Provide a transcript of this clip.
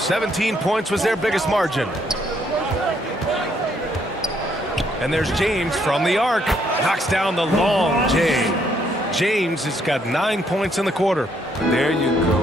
17 points was their biggest margin. And there's James from the arc. Knocks down the long James, James has got nine points in the quarter. There you go.